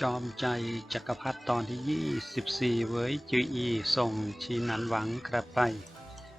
จอมใจจักรพรรดิตอนที่ 24 เว้ยจืออีส่งชีนันหวังกลับไป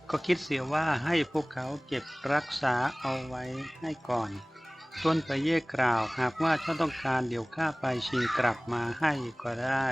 ก็คิดเสียว่าให้พวกเขาเก็บรักษาเอาไว้ให้ก่อน ต้นไปเย่กล่าวหากว่าเจ้าต้องการเดี๋ยวข้าไปชิงกลับมาให้ก็ได้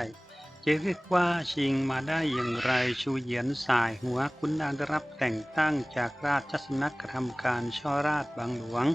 จะเรียกว่าชิงมาได้อย่างไรชูเหยียนสายหัวคุณนางได้รับแต่งตั้งจากราชสำนักกระทำการช่อราชบางหลวง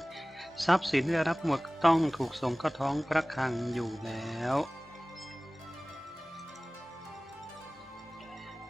ทรัพย์สินได้รับหมดต้องถูกส่งเข้าท้องพระคลังอยู่แล้ว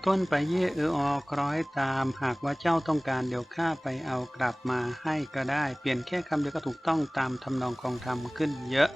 ต้นไปเย่เอออคล้อยตามหากว่าเจ้าต้องการเดี๋ยวข้าไปเอากลับมาให้ก็ได้ เปลี่ยนแค่คำเดียวก็ถูกต้องตามทำนองของธรรมขึ้นเยอะ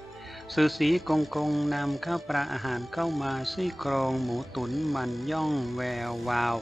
สื่อสีกงกงนำข้าวปลาอาหารเข้ามาซี่โครงหมูตุนมันย่องแวววาว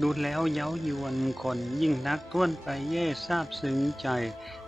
ดูแล้วเย้ายวนคนยิ่งนักต้วนไปเย่ทราบซึ้งใจ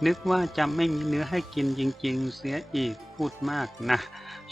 นึกว่าจะไม่มีเนื้อให้กินจริง ๆ เสียอีกพูดมากนะ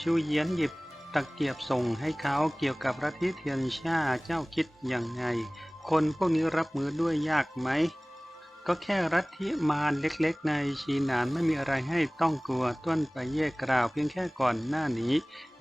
ชูเยียนหยิบตะเกียบส่งให้เขาเกี่ยวกับรัทิเทียนชาเจ้าคิดอย่างไง คนพวกนี้รับมือด้วยยากไหม ก็แค่รัฐิมารเล็กๆ ในชีนานไม่มีอะไรให้ต้องกลัวต้นไปเย่กล่าวเพียงแค่ก่อนหน้านี้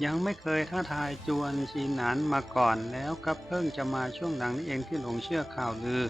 ยังไม่เคยท้าทายจวนชีนานมาก่อนแล้วก็เพิ่งจะมาช่วงหลังนี้เองที่หลงเชื่อข่าวลือ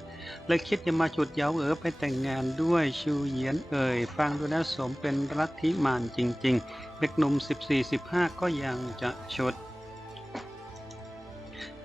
เลยคิดจะมาฉุดเย้าเอ๋อไปแต่งงานด้วยชูเยียนเอ่ยฟังดูแล้วสมเป็นรัฐิมานจริงๆเด็กหนุ่ม 14-15 ก็ยังจะฉุด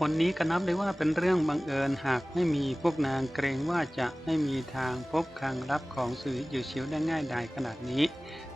วันนี้ก็นับได้ว่าเป็นเรื่องบังเอิญหากไม่มีพวกนางเกรงว่าจะไม่มีทางพบคลังลับของสื่ออยู่เฉียวได้ง่ายดายขนาดนี้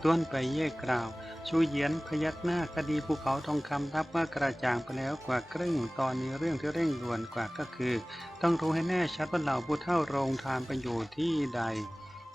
ต้วนไปเย่กล่าว ชูเยียนพยักหน้าคดีภูเขาทองคำรับว่ากระจ่างไปแล้วกว่าครึ่งตอนนี้เรื่องที่เร่งด่วนกว่าก็คือ ต้องรู้ให้แน่ชัดว่าเหล่าผู้เฒ่าโรงทานไปอยู่ที่ใด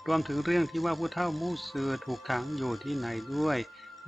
รวมถึงเรื่องที่ว่าผู้เฒ่ามู่ซือถูกขังอยู่ที่ไหนด้วย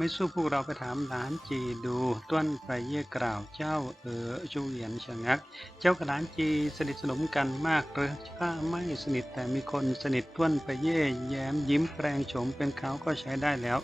ไม่สู้พวกเราไปถามหลานจีดูต้นไปเย่กล่าวเจ้าเออชูเหยียนชะงัก เจ้ากับหลานจีสนิทสนมกันมากหรือข้าไม่สนิทแต่มีคนสนิทต้วนไปเย่แย้มยิ้มแปลงโฉมเป็นเขาก็ใช้ได้แล้ว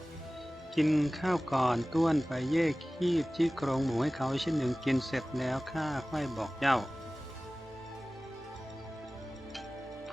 กินข้าวก่อนต้วนไปเย่คีบที่โครงหมูให้เขาเชิ้นหนึ่งกินเสร็จแล้วข้าค่อยบอกเจ้า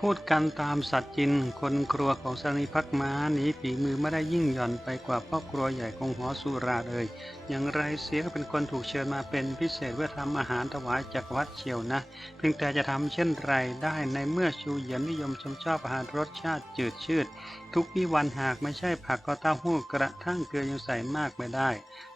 พูดกันตามสัตว์จิน คนครัวของสนิพักม้าหนีฝีมือไม่ได้ยิ่งหย่อนไปกว่าพ่อครัวใหญ่ของหอสุราเลย อย่างไรเสียก็เป็นคนถูกเชิญมาเป็นพิเศษเพื่อทำอาหารถวายจากวัดเชียวนะ เพียงแต่จะทำเช่นไรได้ในเมื่อชูเหยียนนิยมชมชอบอาหารรสชาติจืดชืด ทุกวี่วันหากไม่ใช่ผักก็เต้าหู้กระทั่งเกลือยังใส่มากไม่ได้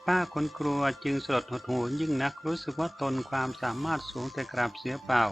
ป้าคนครัวจึงสลดหดหูยิ่งนักรู้สึกว่าตนความสามารถสูงแต่กราบเสียเปล่า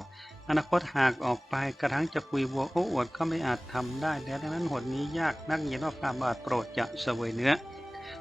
อนาคตหากออกไปกระทั่งจะปุยวัวโอ้อวดก็ไม่อาจทำได้แล้วดังนั้นหนนี้ยากนักเย็นว่าฟาบาทโปรดจะเสวยเนื้อ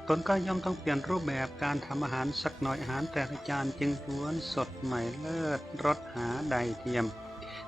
ตนก็ย่อมต้องเปลี่ยนรูปแบบการทำอาหารสักหน่อยอาหารแต่ละจานจึงล้วนสดใหม่เลิศรสหาใดเทียม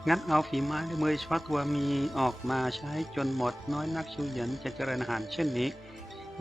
งั้นเอาฝีไม้และมือเฉพาะตัวมีออกมาใช้จนหมดน้อยนักชูเหยินจะเจริญอาหารเช่นนี้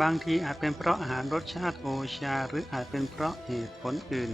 บางทีอาจเป็นเพราะอาหารรสชาติโอชา หรืออาจเป็นเพราะเหตุผลอื่น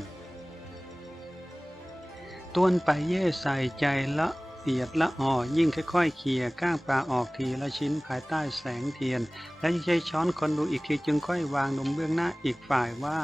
ต้วนไปเย่ใส่ใจละเอียดละอ่อยิ่งค่อยๆเขี่ยก้างปลาออกทีละชิ้นภายใต้แสงเทียน และยิ่งใช้ช้อนคนดูอีกทีจึงค่อยวางนมเบื้องหน้าอีกฝ่ายว่า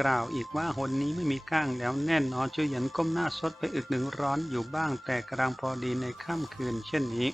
กล่าวอีกว่าหนนี้ไม่มีก้างแล้วแน่นอนช่วยหยันก้มหน้าซดไปอึกหนึ่งร้อนอยู่บ้างแต่กำลังพอดีในค่ำคืนเช่นนี้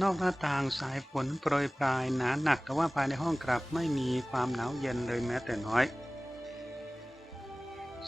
นอกหน้าต่างสายฝนโปรยปลายหนาหนักแต่ว่าภายในห้องกลับไม่มีความหนาวเย็นเลยแม้แต่น้อย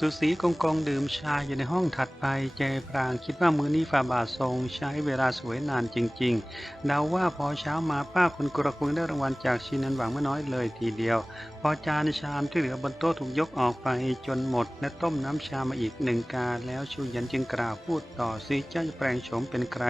สุสีกองกองดื่มชาอยู่ในห้องถัดไปเจพรางคิดว่ามือนี้ฝ่าบาททรงใช้เวลาสวยนานจริงๆเดาว่าพอเช้ามาป้าคนกระคงได้รางวัลจากชินันหวังไม่น้อยเลยทีเดียว พอจานชามที่เหลือบนโต๊ะถูกยกออกไปจนหมดและต้มน้ำชามาอีกหนึ่งกาแล้วชูยันจึงกล่าวพูดต่อซิเจ้าจะแปลงโฉมเป็นใคร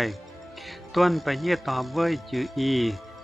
ต้นไปเยี่ยตอบเว้ยจืออี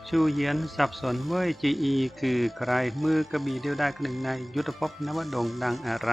ชูเยียนสับสนเว้ยจีอี คือใครมือกระบี่เดียวได้หนึ่งในยุทธภพนวดงดังอะไร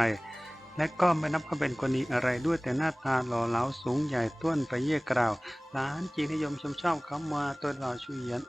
และก็ไม่นับว่าเป็นคนนี้อะไรด้วยแต่หน้าตาหล่อเหลาสูงใหญ่ต้วนไปเยี่ยกล่าวหลานจีนนิยมชมชอบเขามาตัวหล่อชูเยียน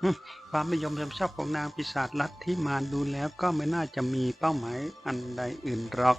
ความนิยมชมชอบของนางปีศาจลัทธิมารดูแล้วก็ไม่น่าจะมีเป้าหมายอันใดอื่นหรอก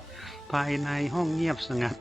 ภายในห้องเงียบสงัด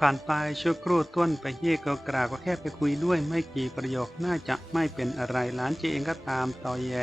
ผ่านไปชั่วครู่ต้นไปเย่ก็กล่าวก็แค่ไปคุยด้วยไม่กี่ประโยคน่าจะไม่เป็นอะไรหลานเจเองก็ตามตอแย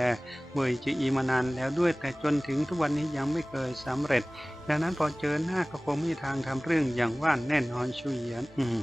เวยจีอีมานานแล้วด้วยแต่จนถึงทุกวันนี้ยังไม่เคยสำเร็จ ดังนั้นพอเจอหน้าก็คงไม่มีทางทำเรื่องอย่างว่านแน่นอนชุยเยียนอืม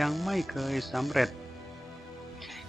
ยังไม่เคยสำเร็จ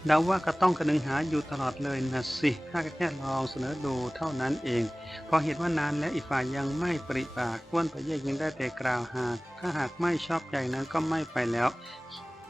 เดาว่าก็ต้องกระนึงหาอยู่ตลอดเลยนะสิข้าก็แค่ลองเสนอดูเท่านั้นเอง พอเห็นว่านานและอีกฝ่ายยังไม่ปริปากก้วนไปเย่ยังได้แต่กล่าวหา ถ้าหากไม่ชอบใจนั้นก็ไม่ไปแล้ว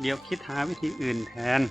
เดี๋ยวคิดหาวิธีอื่นแทน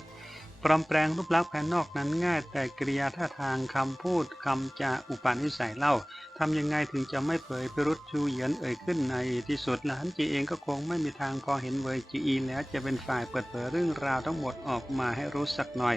ปลอมแปลงรูปลักษณ์ภายนอกนั้นง่าย แต่กริยาท่าทางคำพูดคำจาอุปนิสัยเล่าทำยังไงถึงจะไม่เผยพิรุษชูเยียนเอ่ยขึ้นในที่สุดหลานจีเองก็คงไม่มีทางพอเห็นเวยจีอีแล้วจะเป็นฝ่ายเปิดเผยเรื่องราวทั้งหมดออกมาให้รู้สักหน่อย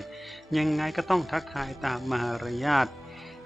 ยังไงก็ต้องทักทายตามมารยาท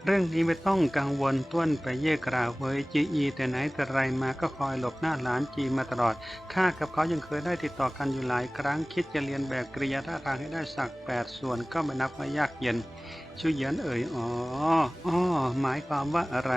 เรื่องนี้ไม่ต้องกังวลต้วนไปเย่กล่าวเวยจีอี แต่ไหนแต่ไรมาก็คอยหลบหน้าหลานจีมาตลอดข้ากับเขายังเคยได้ติดต่อกันอยู่หลายครั้งคิดจะเรียนแบบกริยาท่าทางให้ได้สักแปดส่วนก็ไม่นับว่ายากเย็นชูเยียนเอ่ยอ๋ออ้อหมายความว่าอะไร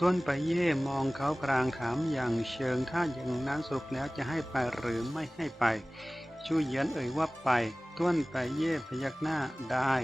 ต้วนไปเย่มองเขากลางถามอย่างเชิงถ้าอย่างนั้นสรุปแล้วจะให้ไปหรือไม่ให้ไปชูเยียนเอ่ยว่าไปต้วนไปเย่พยักหน้าได้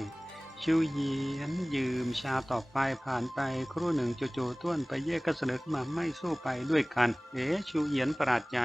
ชูเยียนยืมชาต่อไปผ่านไปครู่หนึ่งจู่ๆต้วนไปเย่ก็เสนอมาไม่สู้ไปด้วยกัน เอ๋ชูเหยียนประหลาดใจ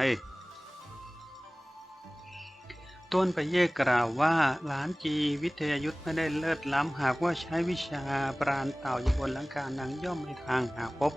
ต้นไปเย่กล่าวว่าหลานจีวิทยายุทธไม่ได้เลิศล้ำหากว่าใช้วิชาปราณเต่าอยู่บนหลังคานางย่อมไม่ทางหาพบ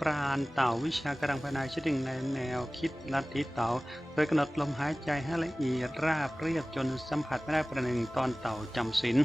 ปราณเต่าวิชากำลังภายในชนิดหนึ่งในแนวคิดลัทธิเต่าโดยกำหนดลมหายใจให้ละเอียดราบเรียบจนสัมผัสไม่ได้ประหนึ่งตอนเต่าจำศีล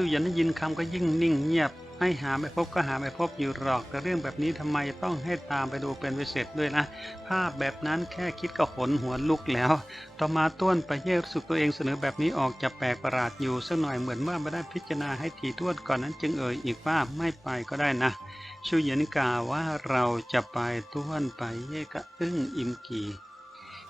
ชูเหยียนได้ยินคำก็ยิ่งนิ่งเงียบ ให้หาไม่พบก็หาไม่พบอยู่หรอก แต่เรื่องแบบนี้ทำไมต้องให้ตามไปดูเป็นพิเศษด้วยนะ ภาพแบบนั้นแค่คิดก็ขนหัวลุกแล้ว ต่อมาต้วนไปเย่รู้สึกตัวเองเสนอแบบนี้ออกจะแปลกประหลาดอยู่สักหน่อยเหมือนว่าไม่ได้พิจารณาให้ถี่ถ้วนก่อนนั้นจึงเอ่ยอีกว่าไม่ไปก็ได้นะชูเยียนกาว่าเราจะไปต้วนไปเย่ก็อึ้งอิมกี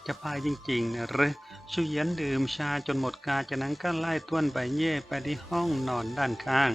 จะไปจริงๆนะหรือชูเยียนดื่มชาจนหมดกาจากนั้นก็ไล่ต้วนไปเย่ไปที่ห้องนอนด้านข้าง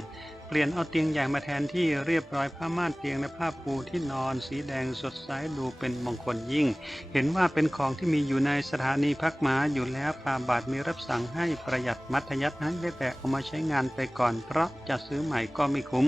เปลี่ยนเอาเตียงใหญ่มาแทนที่เรียบร้อยผ้าม่านเตียงและผ้าปูที่นอนสีแดงสดใสดูเป็นมงคลยิ่ง เห็นว่าเป็นของที่มีอยู่ในสถานีพักม้าอยู่แล้วฟาบาทมีรับสั่งให้ประหยัดมัธยัตินั้นได้แต่เอามาใช้งานไปก่อนเพราะจะซื้อใหม่ก็ไม่คุ้ม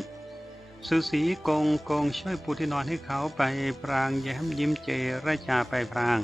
สุสีกงกงช่วยปูที่นอนให้เขาไปพรางแย้มยิ้มเจรจาไปพราง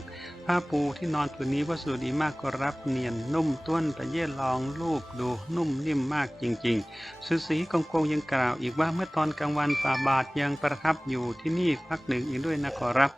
ผ้าปูที่นอนผืนนี้วัสดุดีมากก็รับเนียนนุ่มต้วนไปเย่ลองลูบดูนุ่มนิ่มมากจริงๆ สุสีกงกงยังกล่าวอีกว่าเมื่อตอนกลางวันฝ่าบาทยังประทับอยู่ที่นี่พักหนึ่งอีกด้วยนะขอรับ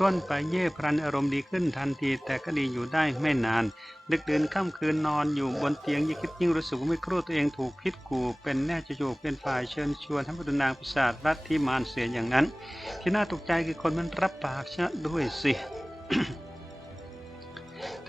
ต้นไปเย่พรันอารมณ์ดีขึ้นทันที แต่ก็ดีอยู่ได้ไม่นาน ดึกดื่นค่ำคืนนอนอยู่บนเตียงยิ่งคิดยิ่งรู้สึกว่าไม่ครู่ตัวเองถูกพิษกูเป็นแน่จะอยู่เป็นฝ่ายเชิญชวนให้พระนางประสาทรัฐที่มารเสียอย่างนั้น ที่น่าตกใจคือคนมันรับปากชะด้วยสิ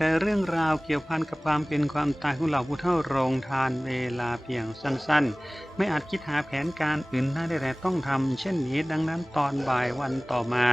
แต่เรื่องราวเกี่ยวพันกับความเป็นความตายของเหล่าผู้เฒ่าโรงทานเวลาเพียงสั้นๆ ไม่อาจคิดหาแผนการอื่นได้แต่ต้องทำเช่นนี้ดังนั้นตอนบ่ายวันต่อมา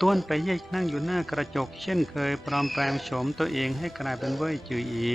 ต้วนไปเย่นั่งอยู่หน้ากระจก เช่นเคยปลอมแปลงโฉมตัวเองให้กลายเป็นเว่ยจืออี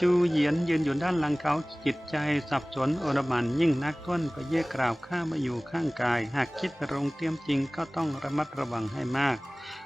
จูเหยียนยืนอยู่ด้านหลังเขาจิตใจสับสนโอรมันยิ่งนักต้นไปเย่กล่าวข้ามาอยู่ข้างกาย หากคิดไปโรงเตรียมจริงก็ต้องระมัดระวังให้มาก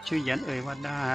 ชูเหยียนเอ่ยว่าได้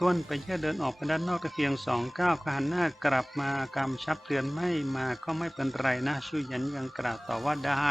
ต้นไปแค่เดินออกไปด้านนอกแต่เพียงสองก้าวขหันหน้ากลับมากำชับเตือนไม่มาก็ไม่เป็นไรนะชูเหยียนยังกล่าวต่อว่าได้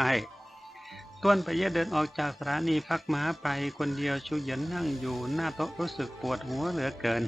ต้วนไปเย่เดินออกจากสถานีพักม้าไปคนเดียวชูเหยียนนั่งอยู่หน้าโต๊ะรู้สึกปวดหัวเหลือเกิน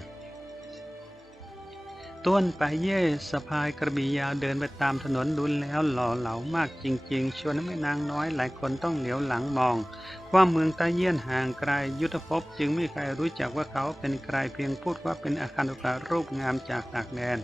ต้นไปเย่สะพายกระบี่ยาวเดินไปตามถนนดุนแล้วหล่อเหลามากจริงๆ ชวนแม่นางน้อยหลายคนต้องเหลียวหลังมอง ว่าเมืองตาเยี่ยนห่างไกลยุทธภพจึงไม่ใครรู้จักว่าเขาเป็นใครเพียงพูดว่าเป็นอาคารอุปการรูปงามจากตากแดน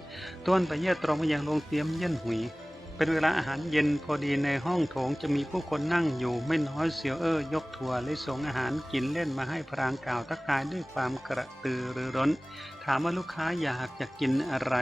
ต้นไปเย่ตรงไปยังโรงเตรียมเยี่ยนหุย เป็นเวลาอาหารเย็นพอดีในห้องโถงจะมีผู้คนนั่งอยู่ไม่น้อยเสียวเอ้อยกถั่วและส่งอาหารกินเล่นมาให้พรางกล่าวทักทายด้วยความกระตือรือร้น ถามว่าลูกค้าอยากจะกินอะไร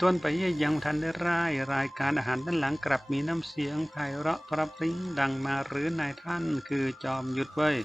ต้นไปเยี่ยยังทันได้ร่ายรายการอาหารด้านหลังกลับมีน้ำเสียงไพเราะพรับพริ้งดังมาหรือนายท่านคือจอมยุทธเว้ย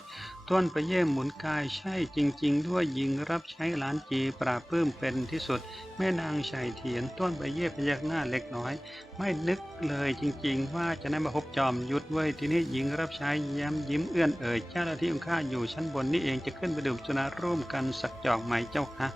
ต้นไปเย่หมุนกายใช่จริง ๆ ด้วยยิงรับใช้หลานจีปราบปลื้มเป็นที่สุด แม่นางชัยเทียนต้นไปเย่พยักหน้าเล็กน้อย ไม่นึกเลยจริง ๆ ว่าจะได้มาพบจอมยุทธเว้ยที่นี้หญิงรับใช้ย้ำยิ้มเอื้อนเอ่ยเจ้าหน้าที่ของข้าอยู่ชั้นบนนี่เองจะขึ้นไปดื่มสุราร่วมกันสักจอกไหมเจ้าคะ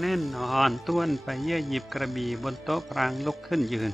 แน่นอนต้วนไปเย่หยิบกระบี่บนโต๊ะพรางลุกขึ้นยืน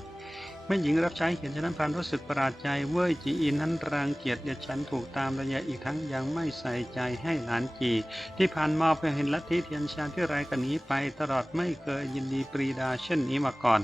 เมื่อหญิงรับใช้เห็นฉะนั้นพรานรู้สึกประหลาดใจเว้ยจีอีนั้นรังเกียจเยฉันถูกตามระยะอีกทั้งยังไม่ใส่ใจให้หลานจี ที่ผ่านมาเพื่อเห็นลัทธิเทียนชาที่ไรกันนี้ไป ตลอดไม่เคยยินดีปรีดาเช่นนี้มาก่อน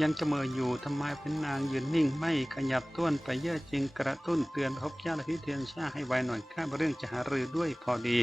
ยังจะเมออยู่ทำไมเป็นนางยืนนิ่งไม่ขยับต้วนไปเย่อจึงกระตุ้นเตือนพบเจ้าลัทธิเทียนชาให้ไวหน่อยข้าเรื่องจะหารือด้วยพอดี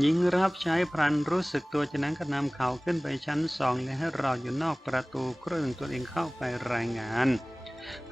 หญิงรับใช้พรันรู้สึกตัวจากนั้นก็นำเขาขึ้นไปชั้นสองและให้รออยู่นอกประตูครึ่งตัวเองเข้าไปรายงาน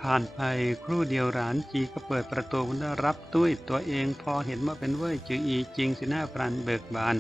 ผ่านไปครู่เดียวหลานจีก็เปิดประตูได้รับด้ยตัวเองพอเห็นว่าเป็นเว่ยจืออีจริงสิหน้าพรันเบิกบาน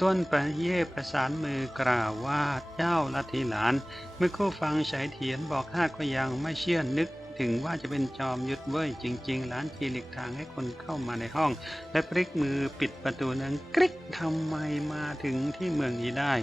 ต้นปะเย่ประสานมือกล่าวว่าเจ้าลัทธิหลาน เมื่อคู่ฟังฉายเถียนบอกข้าก็ยังไม่เชื่อนึก ถึงว่าจะเป็นจอมยุทธเว้ยจริงๆหลานจีหลีกทางให้คนเข้ามาในห้อง และพลิกมือปิดประตูนั้นกริ๊กทำไมมาถึงที่เมืองนี้ได้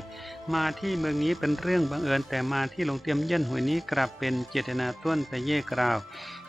มาที่เมืองนี้เป็นเรื่องบังเอิญแต่มาที่โรงเตรียมเย่นหวยนี้กลับเป็นเจตนาต้นไปเย่กราว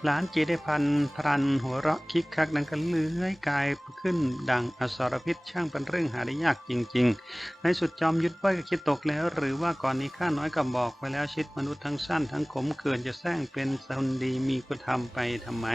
หลานจีได้พันพรันหัวเราะคิกคักดังกันเลื้อยกายขึ้นดังอสรพิษช่างเป็นเรื่องหาได้ยากจริง ๆ ในสุดจอมยุทธเว้ยก็คิดตกแล้ว หรือว่าก่อนนี้ข้าน้อยก็บอกไว้แล้วชิดมนุษย์ทั้งสั้นทั้งขมเกินจะแซงเป็นคนดีมีคุณธรรมไปทำไม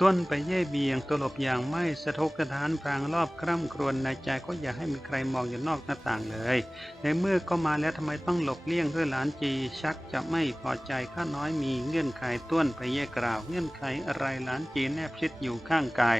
ต้นไปเย่เบียงตัวหลบอย่างไม่สะทกสถานพรางรอบคร่ำครวญในใจก็อย่าให้มีใครมองอยู่นอกหน้าต่างเลย ในเมื่อก็มาแล้วทำไมต้องหลบเลี่ยงด้วยหลานจีชักจะไม่พอใจข้าน้อยมีเงื่อนไขต้วนไปเย่กล่าวเงื่อนไขอะไรหลานจีแนบชิดอยู่ข้างกาย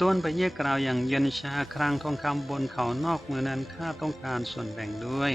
ต้นไปเยี่ยกล่าวอย่างเย็นชาครางทองคำบนเขานอกเมืองนั้นข้าต้องการส่วนแบ่งด้วย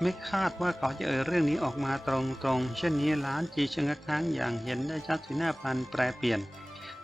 ไม่คาดว่าเขาจะเอ่ยเรื่องนี้ออกมาตรงๆ เช่นนี้หลานจีชะงักค้างอย่างเห็นได้ชัดสีหน้าพันแปรเปลี่ยน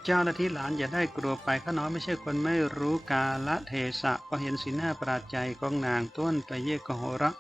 เจ้าหน้าที่หลานอย่าได้กลัวไปข้าน้อยไม่ใช่คนไม่รู้กาละเทศะพอเห็นสีหน้าประหลาดใจของนางต้นไปเย่กโหระ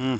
อืม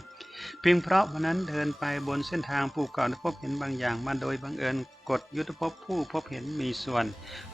เพียงเพราะวันนั้นเดินไปบนเส้นทางผู้ก่อนพบเห็นบางอย่างมาโดยบังเอิญกฎยุทธภพผู้พบเห็นมีส่วน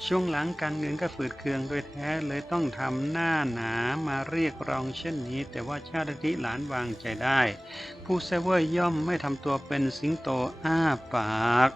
ช่วงหลังการเงินก็ฝืดเคืองโดยแท้เลยต้องทำหน้าหนามาเรียกร้องเช่นนี้ แต่ว่าเจ้าหน้าที่หลานวางใจได้ ผู้เซเวอร์ย่อมไม่ทำตัวเป็นสิงโตอ้าปาก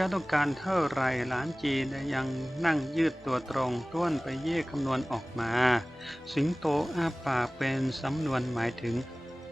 จ้าต้องการเท่าไรหลานจีนยังนั่งยืดตัวตรงต้วนไปเย่คำนวณออกมา สิงโตอ้าปากเป็นสำนวนหมายถึง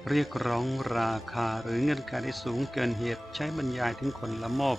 เรียกร้องราคาหรือเงินการที่สูงเกินเหตุใช้บรรยายถึงคนละโมบ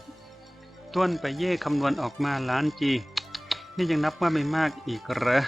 ต้วนไปเย่คำนวณออกมาล้านจี นี่ยังนับว่าไม่มากอีกเหรอ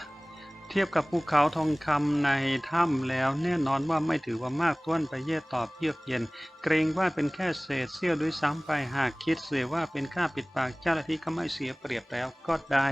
เทียบกับภูเขาทองคำในถ้ำแล้วแน่นอนว่าไม่ถือว่ามากต้วนไปเย่ตอบเยือกเย็น เกรงว่าเป็นแค่เศษเสี้ยวด้วยซ้ำไปหากคิดเสียว่าเป็นค่าปิดปากเจ้าหน้าที่ก็ไม่เสียเปรียบแล้วก็ได้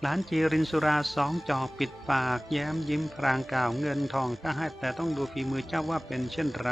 หลานจีรินสุราสองจอกปิดปากแย้มยิ้มพรางกล่าวเงินทองก็ให้แต่ต้องดูฝีมือเจ้าว่าเป็นเช่นไร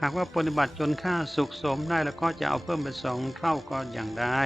หากว่าปฏิบัติจนค่าสุขสมได้แล้วก็จะเอาเพิ่มเป็นสองเท่าก็อย่างได้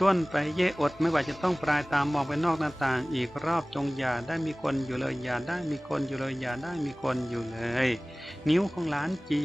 ต้วนไปเย่อดไม่ว่าจะต้องปลายตามมองไปนอกหน้าต่าง อีกรอบจงอย่าได้มีคนอยู่เลยอย่าได้มีคนอยู่เลยอย่าได้มีคนอยู่เลย นิ้วของหลานจี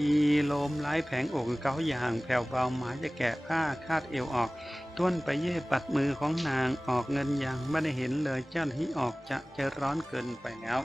ลมไล้แผงอกเขาอย่างแผ่วเบาหมายจะแกะผ้าคาดเอวออกต้วนไปเย่ปัดมือของนางออกเงินอย่างไม่ได้เห็นเลยเจ้าหน้าที่ออกจะจะร้อนเกินไปแล้ว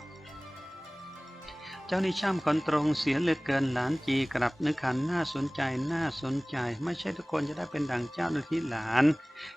เจ้านี่ช่ำคนตรงเสียเหลือเกินหลานจีกลับนึกขันน่าสนใจน่าสนใจ ไม่ใช่ทุกคนจะได้เป็นดังเจ้าหน้าที่หลาน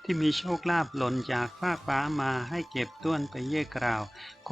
ที่มีโชคลาภหล่นจากฟ้าฟ้ามาให้เก็บต้วนไปเย่กล่าว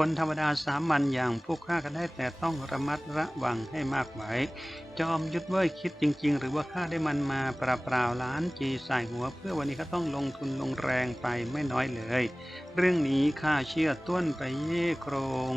คนธรรมดาสามัญอย่างพวกข้าก็ได้แต่ต้องระมัดระวังให้มากไว้จอมยุทธเว้ยคิดจริง ๆ หรือว่าข้าได้มันมาเปล่าล้านจีใส่หัว เพื่อวันนี้เขาต้องลงทุนลงแรงไปไม่น้อยเลย เรื่องนี้ข้าเชื่อต้วนไปเย่โครง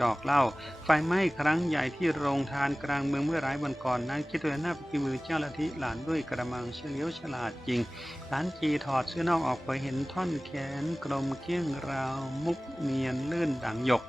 จอกเล่า ไฟไหม้ครั้งใหญ่ที่โรงทานกลางเมืองเมื่อหลายวันก่อนนั้นคิดตัวหน้าปีมือเจ้าละทิหลานด้วยกระมังเฉลียวฉลาดจริง หลานจีถอดเสื้อนอกออกไปเห็นท่อนแขนกลมเกี้ยงราวมุกเนียนลื่นดังหยก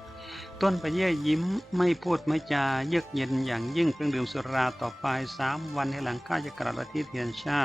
ต้นปเย่ยิ้มไม่พูดไม่จาเยือกเย็นอย่างยิ่งเครื่องดื่มสุราต่อไปสามวันให้หลังข้าจะกลับมาที่เทียนชา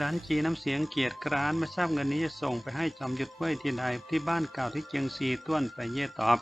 ร้านจีน้ำเสียงเกียรติคร้านไม่ทราบเงินนี้จะส่งไปให้จอมยุทธไว้ที่ใดที่บ้านเก่าที่เจียงซีต้วนไปเย่ตอบ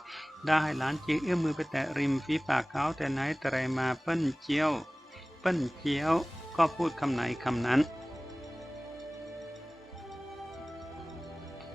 ได้หลานจีเอื้อมมือไปแตะริมฝีปากเขาแต่ไหนแต่ไรมาเปิ้นเจียว เปิ้นเจียว ก็พูดคำไหนคำนั้น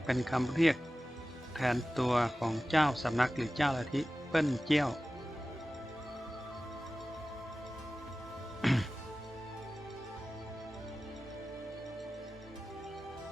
เป็นคำเรียก แทนตัวของเจ้าสำนักหรือเจ้าลัทธิเปิ้นเจี้ยว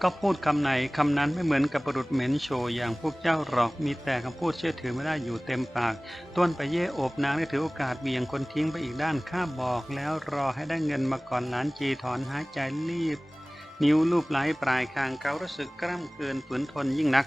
ก็พูดคำไหนคำนั้นไม่เหมือนกับประดุดเหม็นโชว์อย่างพวกเจ้าหรอกมีแต่คำพูดเชื่อถือไม่ได้อยู่เต็มปาก ต้นไปเย่โอบนางได้ถือโอกาสเบี่ยงคนทิ้งไปอีกด้านข้าบอกแล้วรอให้ได้เงินมาก่อนหลานจีถอนหายใจรีบ นิ้วลูบไหลปลายคางเขารู้สึกกล้ำเกินฝืนทนยิ่งนัก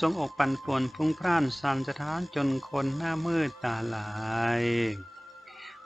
ทรงอกปั่นป่วนพุ่งพร่านสั่นสะท้านจนคนหน้ามืดตาลาย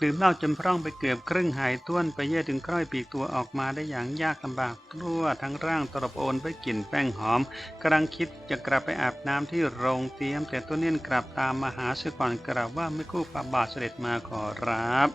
ดื่มเหล้าจนพร่องไปเกือบครึ่งหายต้วนไปเย่ถึงกล้อยปีกตัวออกมาได้อย่างยากลำบากทั่วทั้งร่างตรบโอนไปกลิ่นแป้งหอมกำลังคิดจะกลับไปอาบน้ำที่โรงเตรียม แต่ตัวเนียนกลับตามมาหาเสียก่อนกล่าวว่าไม่คู่ฝ่าบาทเสด็จมาขอรับ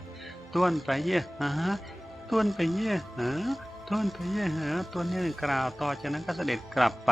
ต้วนไปเย่ฮะต้วนไปเย่ฮะ ต้นพเยเหอตัวนี้กล่าวต่อจากนั้นก็เสด็จกลับไป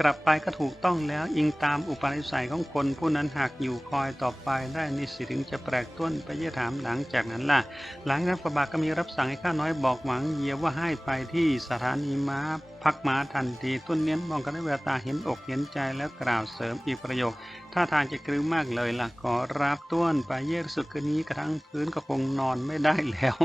กลับไปก็ถูกต้องแล้วอิงตามอุปนิสัยของคนผู้นั้นหากอยู่คอยต่อไปได้นิสิถึงจะแปลกต้นพเยถามหลังจากนั้นล่ะ หลังนั้นพระบาทก็มีรับสั่งให้ข้าน้อยบอกหวังเยียว่าให้ไปที่สถานีม้าพักม้าทันทีต้นเนี้ยมองกันด้วยแววตาเห็นอกเห็นใจแล้วกล่าวเสริมอีกประโยคท่าทางจะกริ้วมากเลยล่ะขอรับต้นไปเยรู้สึกคืนนี้กระทั่งพื้นก็คงนอนไม่ได้แล้ว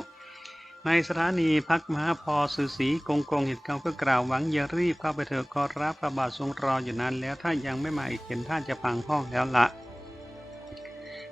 ในสถานีพักมหาพอสือสีกงกงเห็ดเขาก็กล่าวหวังอย่ารีบเข้าไปเถอะขอรับพระบาททรงรออยู่นานแล้วถ้ายังไม่มาอีกเห็นท่านจะพังห้องแล้วละ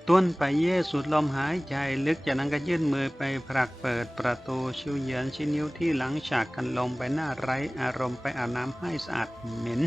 ต้นไปเย่สุดลมหายใจลึกจากนั้นก็ยื่นมือไปผลักเปิดประตูชิวเยียนชิ้นนิ้วที่หลังฉากกันลงไปหน้าไร้อารมณ์ไปอาบน้ำให้สะอาดเหม็น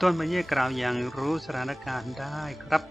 ต้นไปเย่กล่าวอย่างรู้สถานการณ์ได้ครับ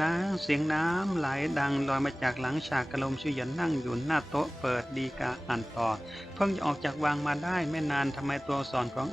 น้ำเสียงน้ำไหลดังลอยมาจากหลังฉากกระลมชิวเยียนนั่งอยู่หน้าโต๊ะเปิดดีกาอ่านต่อ เพิ่งจะออกจากวางมาได้ไม่นานทำไมตัวสอนของ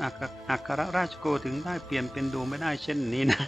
อัครราชโกถึงได้เปลี่ยนเป็นดูไม่ได้เช่นนี้นะ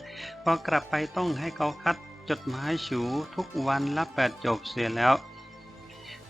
พอกลับไปต้องให้เขาคัด จดหมายฉูทุกวันละแปดจบเสียแล้ว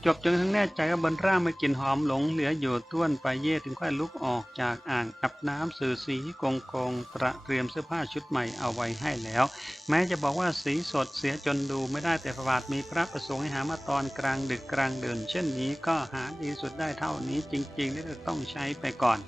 จบจนทั้งแน่ใจว่าบนร่างไม่กลิ่นหอมหลงเหลืออยู่ต้วนไปเย่ถึงค่อยลุกออกจากอ่างอาบน้ำสื่อสีกงกงตระเตรียมเสื้อผ้าชุดใหม่เอาไว้ให้แล้ว แม้จะบอกว่าสีสดเสียจนดูไม่ได้แต่ประวัติมีพระประสงค์ให้หามาตอนกลางดึกกลางเดินเช่นนี้ก็หาดีสุดได้เท่านี้จริงๆและต้องใช้ไปก่อน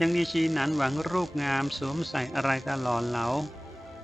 ยังดีชีหนันหวังรูปงามสวมใส่อะไรก็หล่อเหลา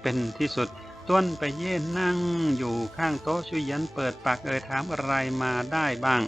เป็นที่สุด ต้นไปเย่นั่งอยู่ข้างโต๊ะชุยยันเปิดปากเอ่ยถามอะไรมาได้บ้าง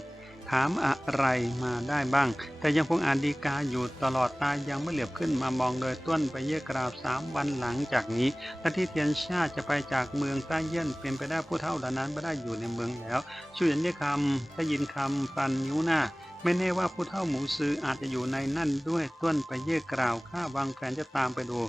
ถามอะไรมาได้บ้าง แต่ยังคงอ่านดีกาอยู่ตลอดตายังไม่เหลียบขึ้นมามองโดยต้นไปเย่กราบสามวันหลังจากนี้และที่เทียนชาจะไปจากเมืองใต้เยี่ยนเป็นไปได้ผู้เท่าเหล่านั้นไม่ได้อยู่ในเมืองแล้วชุยยันได้คำได้ยินคำฟันนิ้วหน้า ไม่แน่ว่าผู้เท่าหมูซื้ออาจจะอยู่ในนั่นด้วยต้นไปเย่กล่าวข้าวางแผนจะตามไปดู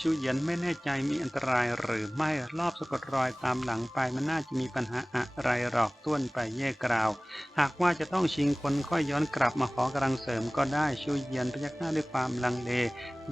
ชูเหยียนไม่แน่ใจมีอันตรายหรือไม่รอบสะกดรอยตามหลังไปมันน่าจะมีปัญหาอะไรหรอกต้วนไปเย่กล่าว หากว่าจะต้องชิงคนค่อยย้อนกลับมาขอกำลังเสริมก็ได้ชูเหยียนพยักหน้าด้วยความลังเล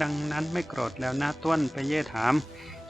ดังนั้นไม่โกรธแล้วนะต้วนไปเย่ถาม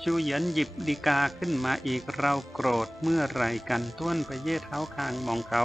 ชูเหยียนหยิบดีกาขึ้นมาอีกเราโกรธเมื่อไรกันต้วนไปเย่เท้าคางมองเขา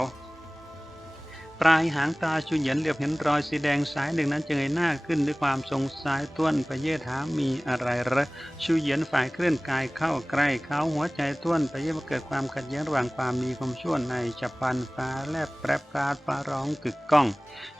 ปลายหางตาชูเหยียนเหลือบเห็นรอยสีแดงสายหนึ่งนั้นจึงเงยหน้าขึ้นด้วยความสงสัยต้วนไปเย่ถามมีอะไรรอชูเหยียนฝ่ายเคลื่อนกายเข้าใกล้เขาหัวใจต้วนไปเยมาเกิดความขัดแย้งระหว่างความมีความชั่วในจับพันฟ้าแลบแปรกราดฟ้าร้องกึกก้อง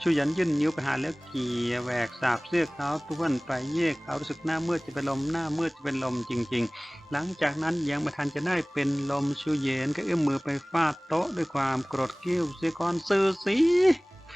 ชูเหยียนยื่นนิ้วไปหาแล้วเกี่ยแหวกสาบเสื้อเขาต้วนไปเย่เขารู้สึกหน้ามืดจะเป็นลมหน้ามืดจะเป็นลมจริง ๆ หลังจากนั้นยังไม่ทันจะได้เป็นลมชูเหยียนก็เอื้อมมือไปฟาดโต๊ะด้วยความโกรธเกี้ยวเสียก่อนซื้อสี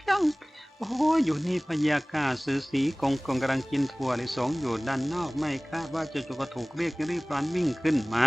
ยังโอ้อยู่นี่พญากาซื้อสีกงกงกำลังกินถั่วลิสงอยู่ด้านนอกไม่คาดว่าจะจุกถูกเรียกรีบร้อนวิ่งขึ้นมา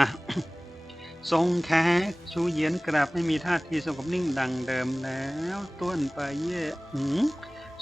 ทรงแขกชูเยียนกราบไม่มีท่าทีสงบนิ่งดังเดิมแล้ว ต้วนไปเย่หืม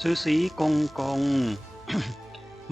ซื้อสีกงกง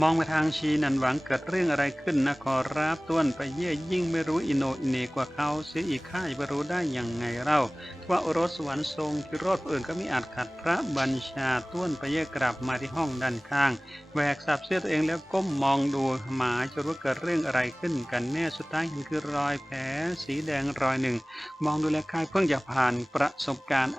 มองไปทางชีนันหวังเกิดเรื่องอะไรขึ้นนะขอรับต้วนไปเย่ยิ่งไม่รู้อินโนอินเนกว่าเขาเสียอีกข้าจะรู้ได้อย่างไงเล่าว่าโอรสสวรรค์ทรงพิโรธอื่นก็มีอาจขัดพระบัญชาต้วนไปเย่กลับมาที่ห้องด้านข้างแหวกสับเสื้อตัวเองแล้วก้มมองดูหมาจะรู้เกิดเรื่องอะไรขึ้นกันแน่สุดท้ายเห็นคือรอยแผลสีแดงรอยหนึ่ง มองดูแล้วคล้ายเพิ่งจะผ่านประสบการณ์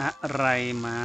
อะไรมา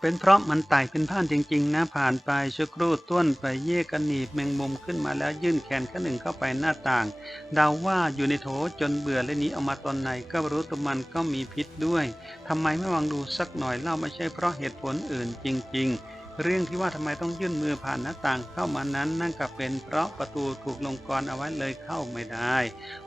เป็นเพราะมันไต่เป็นผ่านจริง ๆ นะผ่านไปชั่วครู่ต้วนไปเย่กันหนีบแมงมุมขึ้นมาแล้วยื่นแขนข้างหนึ่งเข้าไปหน้าต่าง เดาว่าอยู่ในโถจนเบื่อและหนี้ออกมาตอนไหนก็รู้ตัวมันก็มีพิษด้วยทำไมไม่วางดูสักหน่อยเล่าไม่ใช่เพราะเหตุผลอื่นจริง ๆเรื่องที่ว่าทำไมต้องยื่นมือผ่านหน้าต่างเข้ามานั้นนั่นก็เป็นเพราะประตูถูกลงกรเอาไว้เลยเข้าไม่ได้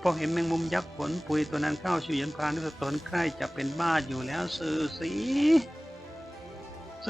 พอเห็นแมงมุมยักษ์ผลปุยตัวนั้นเข้าช่วยยันพรานด้วยตนใกล้จะเป็นบ้าอยู่แล้วสื่อสี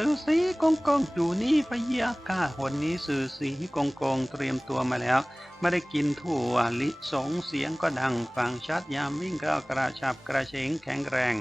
สื่อสีกงกงอยู่นี่พะเยาค่ะวันนี้สื่อสีกงกงเตรียมตัวมาแล้ว ไม่ได้กินถั่วลิสงเสียงก็ดังฟังชัดยามวิ่งก้าวกระชับกระเฉงแข็งแรง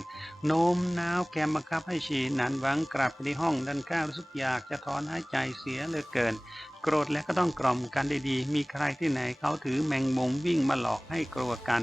โน้มน้าวแกมบังคับให้ฉีนันหวังกลับไปที่ห้องดันข้าวรู้สึกอยากจะถอนหายใจเสียเหลือเกิน โกรธแล้วก็ต้องกล่อมกันดีๆ มีใครที่ไหนเขาถือแมงมุมวิ่งมาหลอกให้กลัวกัน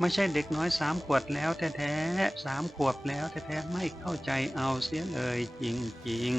ไม่ใช่เด็กน้อยสามขวดแล้วแท้ๆสามขวบแล้วแท้ๆไม่เข้าใจเอาเสียเลยจริง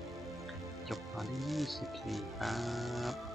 ๆ จบตอนที่24ครับ